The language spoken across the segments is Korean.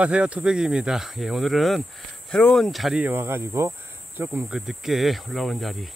안녕하세요 토백이입니다. 예, 오늘은 새로운 자리에 와가지고 조금 그 늦게 올라온 자리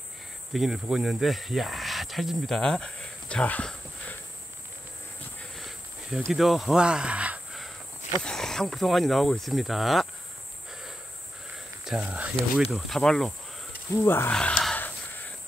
등인을 보고 있는데 이야 찰집니다. 자 여기도 와 포송포송하니 나오고 있습니다. 자 여기도 다발로 우와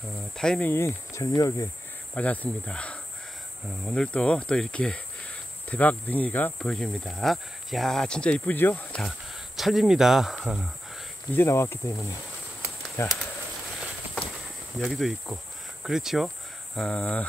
어, 타이밍이 절묘하게 맞았습니다. 어, 오늘 또, 또 이렇게 대박 능이가 보여줍니다. 야 진짜 이쁘죠? 자, 찰집니다. 어, 이제 나왔기 때문에. 자, 여기도 있고. 그렇죠? 어,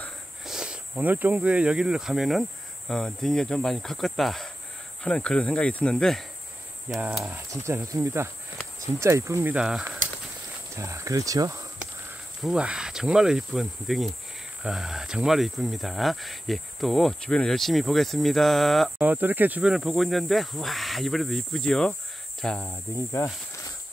오늘 정도의 여기를 가면은, 어, 능이가 좀 많이 컸겠다 하는 그런 생각이 드는데, 야 진짜 좋습니다. 진짜 이쁩니다. 자, 그렇죠? 우와, 정말로 이쁜 능이. 아, 정말 이쁩니다. 예, 또 주변을 열심히 보겠습니다. 어, 또 이렇게 주변을 보고 있는데, 와, 이번에도 이쁘지요? 자, 능이가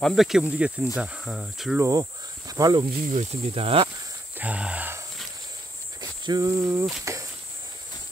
완벽히 움직였습니다. 어, 줄로 발로 움직이고 있습니다. 자, 이렇게 쭉.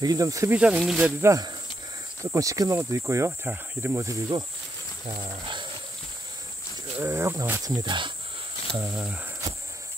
여기 좀 습이장 있는 자리라 조금 시큼한 것도 있고요. 자, 이런 모습이고, 자, 쭉 나왔습니다. 어,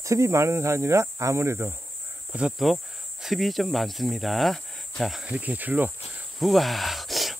습이 많은 산이라 아무래도 버섯도 습이 좀 많습니다. 자, 이렇게 줄로, 우와,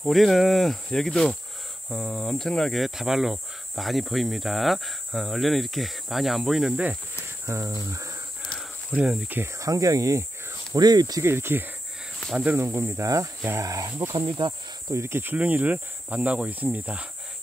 올해는 여기도 어, 엄청나게 다발로 많이 보입니다. 어, 원래는 이렇게 많이 안 보이는데, 어, 올해는 이렇게 환경이, 올해의 비가 이렇게 만들어 놓은 겁니다. 야 행복합니다. 또 이렇게 줄눈이를 만나고 있습니다.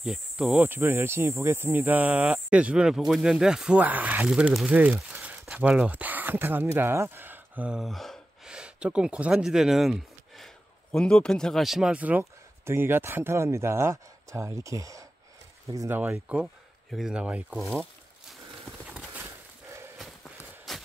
예, 또 주변을 열심히 보겠습니다. 예, 주변을 보고 있는데, 우와, 이번에도 보세요. 다발로 탕탕합니다. 어, 조금 고산지대는 온도 편차가 심할수록 등이가 탄탄합니다. 자, 이렇게 여기도 나와 있고, 여기도 나와 있고.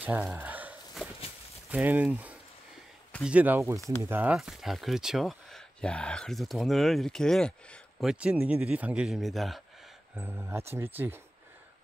자, 얘는 이제 나오고 있습니다. 자, 그렇죠. 야, 그래도 또 오늘 이렇게 멋진 능이들이 반겨줍니다. 어, 아침 일찍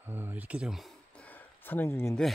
어, 이렇게 좀 산행 중인데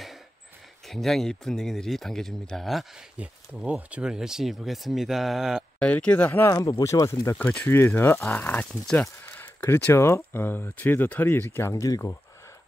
굉장히 이쁜 능이들이 반겨줍니다. 예, 또 주변을 열심히 보겠습니다. 자, 이렇게 해서 하나 한번 모셔봤습니다. 그 주위에서 아 진짜 그렇죠. 어, 주위에도 털이 이렇게 안 길고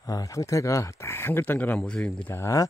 아, 상태가 당글당글한 모습입니다.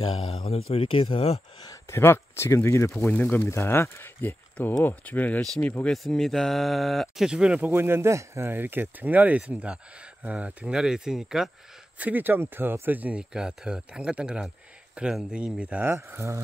야 오늘 또 이렇게 해서 대박 지금 능이를 보고 있는 겁니다. 예, 또 주변을 열심히 보겠습니다. 이렇게 주변을 보고 있는데 어, 이렇게 등날에 있습니다. 어, 등날에 있으니까 습이 좀 더 없어지니까 더 당글당글한 그런 능입니다. 어,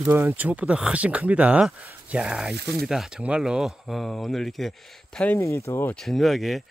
이건 주먹보다 훨씬 큽니다. 야 이쁩니다. 정말로 어, 오늘 이렇게 타이밍이 또 절묘하게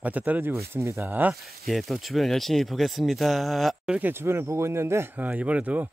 맞아 떨어지고 있습니다. 예, 또 주변을 열심히 보겠습니다. 이렇게 주변을 보고 있는데 어, 이번에도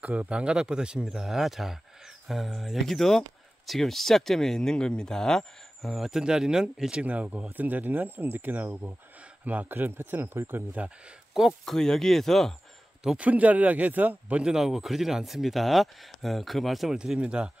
그 망가닥 버섯입니다. 자, 어, 여기도 지금 시작점에 있는 겁니다. 어, 떤 자리는 일찍 나오고 어떤 자리는 좀 늦게 나오고 아마 그런 패턴을 보일 겁니다. 꼭 그 여기에서 높은 자리라 해서 먼저 나오고 그러지는 않습니다. 어, 그 말씀을 드립니다.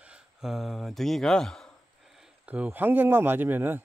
어, 능이가 그 환경만 맞으면은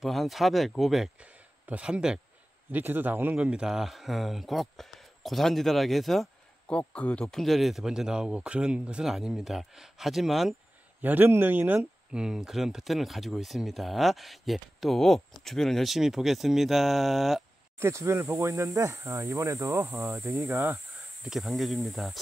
뭐 한 400, 500, 뭐 300 이렇게 해도 나오는 겁니다. 어, 꼭 고산지대라 해서 꼭 그 높은 자리에서 먼저 나오고 그런 것은 아닙니다. 하지만 여름 능이는 음, 그런 패턴을 가지고 있습니다. 예, 또 주변을 열심히 보겠습니다. 이렇게 주변을 보고 있는데 어, 이번에도 어, 능이가 이렇게 반겨줍니다.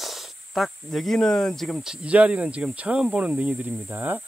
딱 여기는 지금 이 자리는 지금 처음 보는 능이들입니다.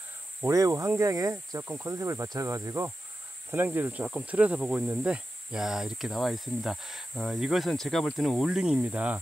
올해의 환경에 조금 컨셉을 맞춰가지고 선양지를 조금 틀어서 보고 있는데 야 이렇게 나와 있습니다. 어, 이것은 제가 볼 때는 올링입니다.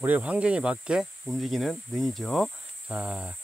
올해 환경에 맞게 움직이는 능이죠. 자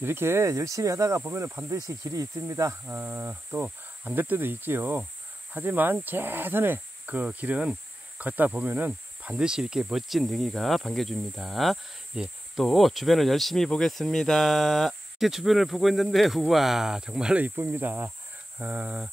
이렇게 열심히 하다가 보면 반드시 길이 있습니다. 어, 또안 될 때도 있지요. 하지만 최선의 그 길은 걷다 보면은 반드시 이렇게 멋진 능이가 반겨줍니다. 예, 또 주변을 열심히 보겠습니다. 이렇게 주변을 보고 있는데 우와 정말로 이쁩니다. 어,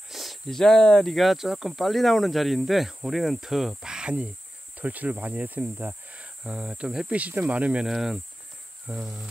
이 자리가 조금 빨리 나오는 자리인데 우리는 더 많이 돌출을 많이 했습니다. 어, 좀 햇빛이 좀 많으면은 어,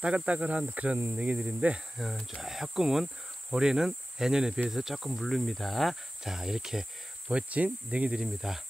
따글따글한 그런 능이들인데 어, 조금은 올해는 예년에 비해서 조금 물릅니다. 자 이렇게 멋진 냉이들입니다.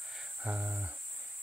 아,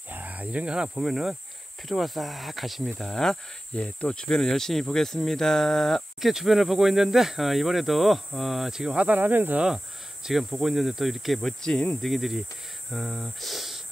야, 이런 거 하나 보면은 피로가 싹 가십니다. 예, 또 주변을 열심히 보겠습니다. 이렇게 주변을 보고 있는데, 어, 이번에도, 어, 지금 화단하면서 지금 보고 있는데 또 이렇게 멋진 능이들이 어,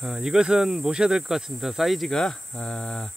어, 이것은 모셔야 될 것 같습니다. 사이즈가 아,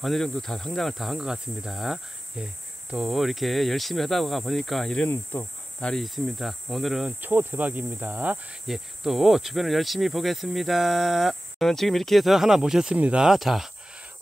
어느 정도 다 성장을 다 한 것 같습니다. 예, 또 이렇게 열심히 하다가 보니까 이런 또 날이 있습니다. 오늘은 초대박입니다. 예, 또 주변을 열심히 보겠습니다. 어, 지금 이렇게 해서 하나 모셨습니다. 자,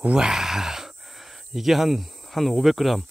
우와, 이게 한, 한 500g,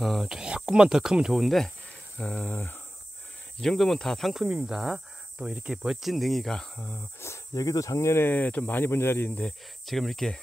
어, 조금만 더 크면 좋은데, 어, 이 정도면 다 상품입니다. 또 이렇게 멋진 능이가, 어, 여기도 작년에 좀 많이 본 자리인데, 지금 이렇게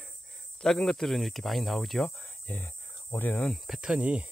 작은 것들은 이렇게 많이 나오죠. 예, 올해는 패턴이,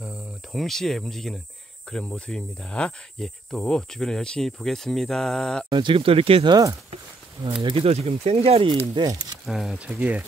어, 동시에 움직이는 그런 모습입니다. 예, 또 주변을 열심히 보겠습니다. 어, 지금 또 이렇게 해서 어, 여기도 지금 생자리인데 어, 저기에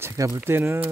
제가 볼 때는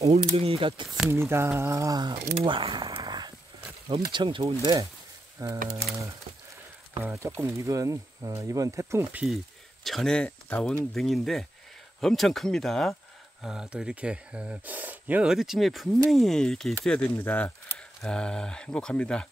올릉이 같습니다. 우와, 엄청 좋은데 어, 어, 조금 이건 어, 이번 태풍 비 전에 나온 능인데 엄청 큽니다. 아, 또 이렇게 어, 이건 어디쯤에 분명히 이렇게 있어야 됩니다. 아, 행복합니다.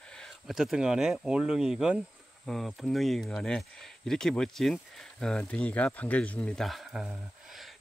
어쨌든 간에 올릉이건 어, 본능이건 간에 이렇게 멋진 어, 능이가 반겨줍니다. 아,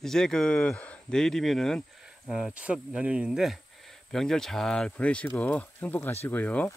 이제 그 내일이면은 어, 추석 연휴인데 명절 잘 보내시고 행복하시고요.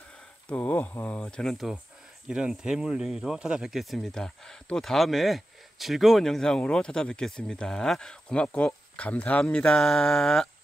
또 어, 저는 또 이런 대물능이로 찾아뵙겠습니다. 또 다음에 즐거운 영상으로 찾아뵙겠습니다. 고맙고 감사합니다.